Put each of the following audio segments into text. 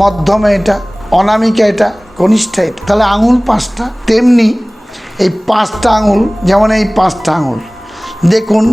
মধ্যমে এটা, অনামিকা এটা, কনিষ্ঠা এটা। তাহলে আঙুল পাঁচটা, তেমনি এই পাঁচটা আঙুল, যেমন এই পাঁচটা আঙুল, দেখুন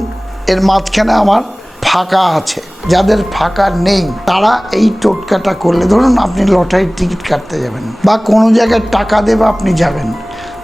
এর মাঝখানে আমার ফাঁকা আছে, যাদের ফাঁকা নেই, তারা এই টোটকাটা করলে, ধরুন আপনি লটারির টিকিট কাটতে যাবেন, বা কোনো জায়গায় টাকা দেবে আপনি যাবেন,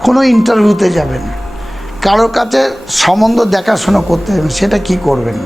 কোনো ইন্টারভিউতে যাবেন, কারও কাছে সম্বন্ধ দেখাশোনা করতে যাবেন, সেটা কি করবেন?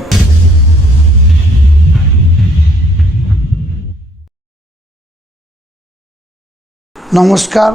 নমস্কার।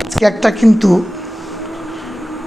আজকে একটা কিন্তু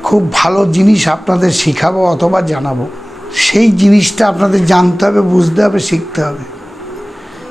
খুব ভালো জিনিস আপনাদের শেখাবো অথবা জানাব। সেই জিনিসটা আপনাদের জানতে হবে, বুঝতে হবে, শিখতে হবে।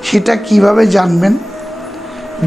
সেটা কীভাবে জানবেন?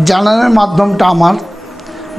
জানানোর মাধ্যমটা আমার,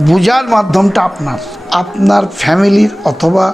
বোঝার মাধ্যমটা আপনার। আপনার ফ্যামিলির অথবা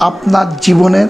আপনার জীবনের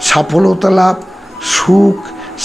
সফলতা লাভ, সুখ,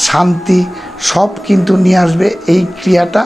শান্তি সব কিন্তু নিয়ে আসবে এই ক্রিয়াটা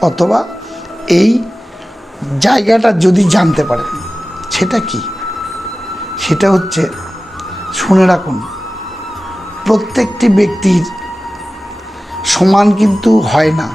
অথবা এই জায়গাটা যদি জানতে পারেন সেটা কি? সেটা হচ্ছে, শুনে রাখুন, প্রত্যেকটি ব্যক্তির সমান কিন্তু হয় না।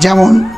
যেমন,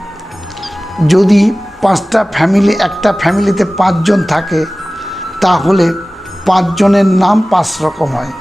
যদি পাঁচটা ফ্যামিলি একটা ফ্যামিলিতে পাঁচজন থাকে, তাহলে পাঁচজনের নাম পাঁচ রকম হয়।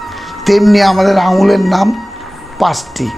তেমনি আমাদের আঙুলের নাম পাঁচটি।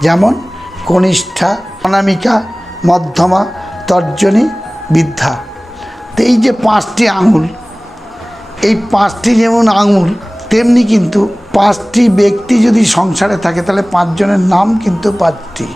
যেমন, কনিষ্ঠা, অনামিকা মধ্যমা, তর্জনী, বৃদ্ধা। তো এই যে পাঁচটি আঙুল, এই পাঁচটি যেমন আঙুল, তেমনি কিন্তু পাঁচটি ব্যক্তি যদি সংসারে থাকে, তাহলে পাঁচজনের নাম কিন্তু পাঁচটি।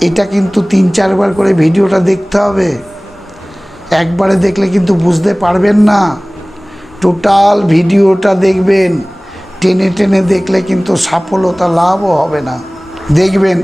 এটা কিন্তু তিন, চারবার করে ভিডিওটা দেখতে হবে। একবারে দেখলে কিন্তু বুঝতে পারবেন না। টোটাল ভিডিওটা দেখবেন, টেনে টেনে দেখলে কিন্তু সফলতা লাভও হবে না। দেখবেন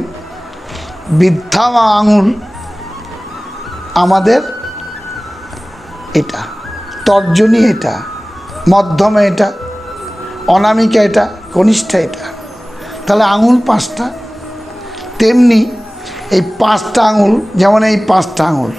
বৃদ্ধা বা আঙুল আমাদের এটা, তর্জনী এটা, মধ্যমে এটা, অনামিকা এটা, কনিষ্ঠা এটা। তাহলে আঙুল পাঁচটা, তেমনি এই পাঁচটা আঙুল, যেমন এই পাঁচটা আঙুল,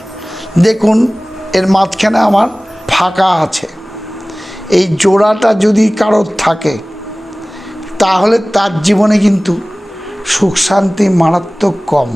দেখুন এর মাঝখানে আমার ফাঁকা আছে। এই জোড়াটা যদি কারোর থাকে, তাহলে তার জীবনে কিন্তু সুখ শান্তি মারাত্মক কম।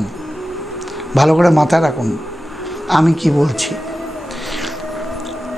ভালো করে মাথায় রাখুন, আমি কি বলছি?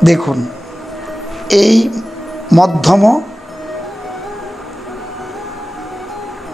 দেখুন, এই মধ্যম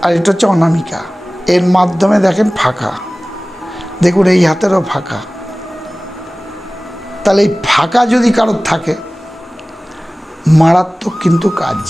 আর এটা হচ্ছে অনামিকা। এর মাধ্যমে দেখেন ফাঁকা। দেখুন, এই হাতেরও ফাঁকা। তাহলে এই ফাঁকা যদি কারোর থাকে, মারাত্মক কিন্তু কাজ।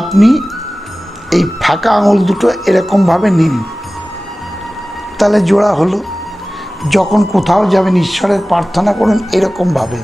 আপনি এই ফাঁকা আঙুল দুটো এরকমভাবে নিন। তাহলে জোড়া হলো। যখন কোথাও যাবেন, ঈশ্বরের প্রার্থনা করুন এরকমভাবে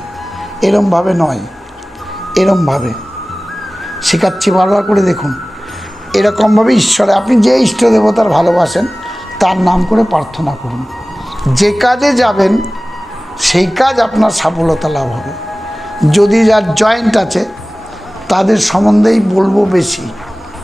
এরমভাবে নয় এরমভাবে শেখাচ্ছি বারবার করে দেখুন। এরকমভাবে ঈশ্বরে, আপনি যে ইষ্ট দেবতার ভালোবাসেন, তার নাম করে প্রার্থনা করুন। যে কাজে যাবেন, সেই কাজ আপনার সফলতা লাভ হবে। যদি যার জয়েন্ট আছে, তাদের সম্বন্ধেই বলব বেশি।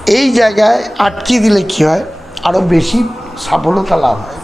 এই জায়গায় আটকে দিলে কী হয়? আরও বেশি সফলতা লাভ হয়।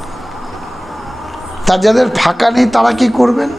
তা যাদের ফাঁকা নেই, তারা কি করবেন?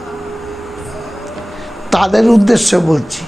তাদের উদ্দেশ্য বলছি,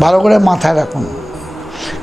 ভালো করে মাথায় রাখুন।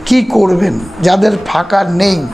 কি করবেন? যাদের ফাঁকা নেই,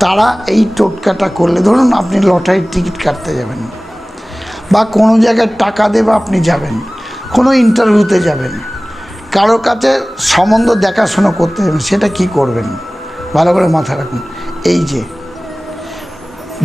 তারা এই টোটকাটা করলে, ধরুন আপনি লটারির টিকিট কাটতে যাবেন বা কোনো জায়গায় টাকা দেবে, আপনি যাবেন, কোনো ইন্টারভিউতে যাবেন। কারও কাছে সম্বন্ধ দেখাশোনা করতে যাবেন সেটা কি করবেন? ভালো করে মাথায় রাখুন। এই যে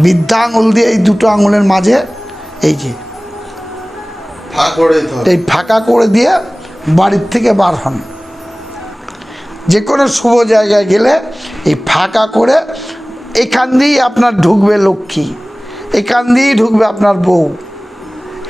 বৃদ্ধা আঙুল দিয়ে এই দুটো আঙুলের মাঝে এই যে এই ফাঁকা করে দিয়ে বাড়ির থেকে বার হন। যে কোনো শুভ জায়গায় গেলে এই ফাঁকা করে এখান দিয়েই আপনার ঢুকবে লক্ষ্মী এখান দিয়েই ঢুকবে আপনার বউ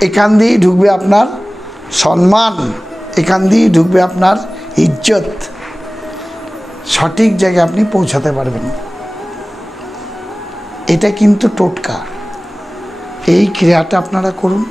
এখান দিয়েই ঢুকবে আপনার সম্মান এখান দিয়েই ঢুকবে আপনার ইজ্জত। সঠিক জায়গায় আপনি পৌঁছাতে পারবেন। এটা কিন্তু টোটকা। এই ক্রিয়াটা আপনারা করুন,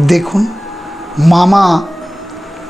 দেখুন। মামা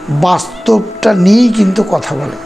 বাস্তবটা নিয়েই কিন্তু কথা বলে।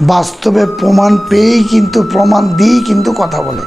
বাস্তবে প্রমাণ পেয়েই কিন্তু, প্রমাণ দিয়েই কিন্তু কথা বলে।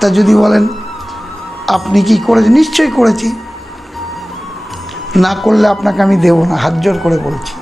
তা যদি বলেন, আপনি কি করেছেন? নিশ্চয়ই করেছি। না করলে আপনাকে আমি দেবো না। হাত জোর করে বলছি।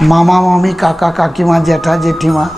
মামা, মামি, কাকা, কাকিমা, জ্যাঠা, জেঠিমা,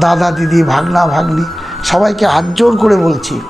দাদা, দিদি, ভাগনা, ভাগ্নি, সবাইকে হাত জোর করে বলছি,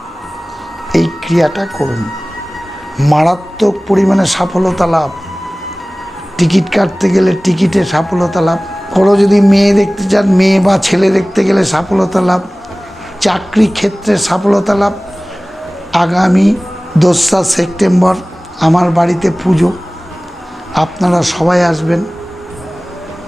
এই ক্রিয়াটা করুন। মারাত্মক পরিমাণে সফলতা লাভ। টিকিট কাটতে গেলে টিকিটে সফলতা লাভ। কোনো যদি মেয়ে দেখতে চান, মেয়ে বা ছেলে দেখতে গেলে সফলতা লাভ। চাকরি ক্ষেত্রে সফলতা লাভ। আগামী দোসরা সেপ্টেম্বর আমার বাড়িতে পুজো। আপনারা সবাই আসবেন।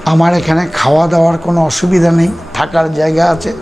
আমার এখানে খাওয়া দাওয়ার কোনো অসুবিধা নেই, থাকার জায়গা আছে,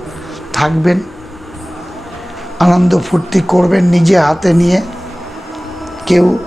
থাকবেন। আনন্দ ফুর্তি করবেন নিজে হাতে নিয়ে। কেউ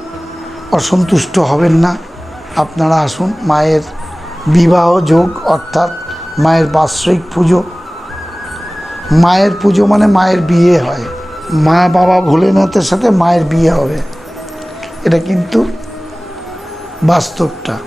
অসন্তুষ্ট হবেন না। আপনারা আসুন, মায়ের বিবাহ যোগ, অর্থাৎ মায়ের বাৎসরিক পুজো। মায়ের পুজো মানে মায়ের বিয়ে হয়। মা বাবা ভোলেনাথের সাথে মায়ের বিয়ে হবে। এটা কিন্তু বাস্তবটা।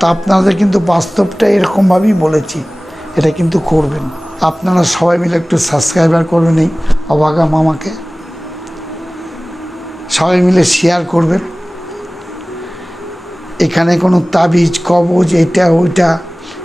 তা আপনাদের কিন্তু বাস্তবটা এরকমভাবেই বলেছি। এটা কিন্তু করবেন। আপনারা সবাই মিলে একটু সাবস্ক্রাইবার করবেন এই অবাগা মামাকে। সবাই মিলে শেয়ার করবেন। এখানে কোনো তাবিজ, কবজ, এটা, ওইটা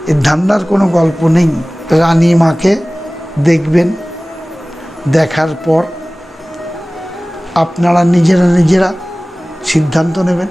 এর ধান্দার কোনো গল্প নেই। রানী মাকে দেখবেন, দেখার পর আপনারা নিজেরা নিজেরা সিদ্ধান্ত নেবেন।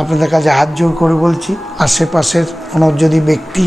আপনাদের কাছে হাত জোর করে বলছি, আশেপাশের কোনো যদি ব্যক্তি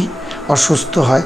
অসুস্থ হয়,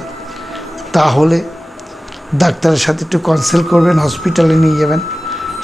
তাহলে ডাক্তারের সাথে একটু কনসাল্ট করবেন হসপিটালে নিয়ে যাবেন,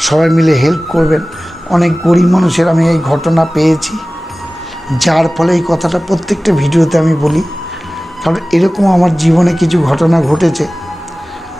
সবাই মিলে হেল্প করবেন। অনেক গরিব মানুষের আমি এই ঘটনা পেয়েছি, যার ফলে এই কথাটা প্রত্যেকটা ভিডিওতে আমি বলি। কারণ এরকম আমার জীবনে কিছু ঘটনা ঘটেছে,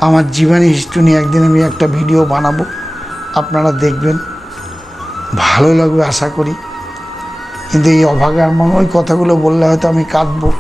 আমার জীবনে হিস্ট্রি নিয়ে একদিন আমি একটা ভিডিও বানাবো, আপনারা দেখবেন, ভালো লাগবে আশা করি। কিন্তু এই অভাগার মনে ওই কথাগুলো বললে হয়তো আমি কাঁদবো।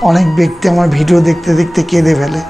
অনেক ব্যক্তি আমার ভিডিও দেখতে দেখতে কেঁদে ফেলে।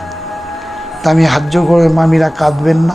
তা আমি হাত জোর করে, মামিরা কাঁদবেন না।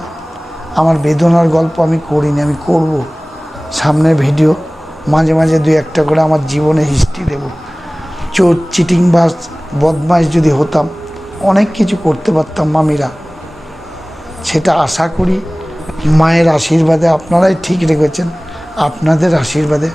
আমার বেদনার গল্প আমি করিনি, আমি করব। সামনে ভিডিও মাঝে মাঝে দুই একটা করে আমার জীবনে হিস্ট্রি দেব। চোর চিটিং বাস বদমাইশ যদি হতাম, অনেক কিছু করতে পারতাম মামিরা। সেটা আশা করি মায়ের আশীর্বাদে আপনারাই ঠিক রেখেছেন। আপনাদের আশীর্বাদে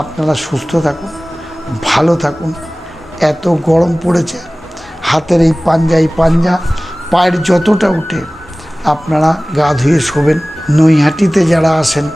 আপনারা সুস্থ থাকুন, ভালো থাকুন। এত গরম পড়েছে, হাতের এই পাঞ্জা এই পাঞ্জা, পায়ের যতটা উঠে, আপনারা গা ধুয়ে শোবেন। নৈহাটিতে যারা আসেন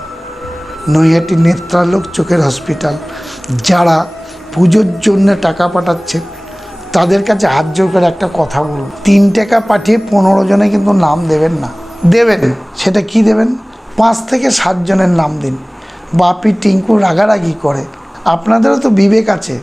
নৈহাটি নেত্রালোক চোখের হসপিটাল, যারা পুজোর জন্য টাকা পাঠাচ্ছেন, তাদের কাছে হাত জোর করে একটা কথা বলুন। তিন টাকা পাঠিয়ে পনেরো জনে কিন্তু নাম দেবেন না। দেবেন, সেটা কি দেবেন? পাঁচ থেকে সাতজনের নাম দিন। বাপি টিঙ্কু রাগারাগি করে। আপনাদেরও তো বিবেক আছে।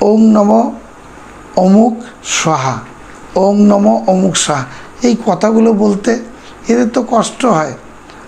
ওম নম অমুক সাহা, ওম নম অমুক সাহা। এই কথাগুলো বলতে এদের তো কষ্ট হয়।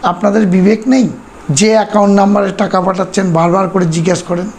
আপনাদের বিবেক নেই? যে অ্যাকাউন্ট নাম্বারে টাকা পাঠাচ্ছেন, বারবার করে জিজ্ঞেস করেন।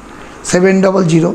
Seven double zero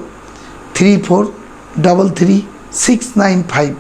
three four double three six nine five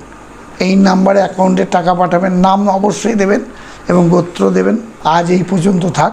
এই নাম্বারে অ্যাকাউন্টে টাকা পাঠাবেন, নাম অবশ্যই দেবেন এবং গোত্র দেবেন। আজ এই পর্যন্ত থাক।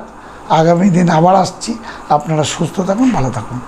আগামী দিন আবার আসছি। আপনারা সুস্থ থাকুন ভালো থাকুন।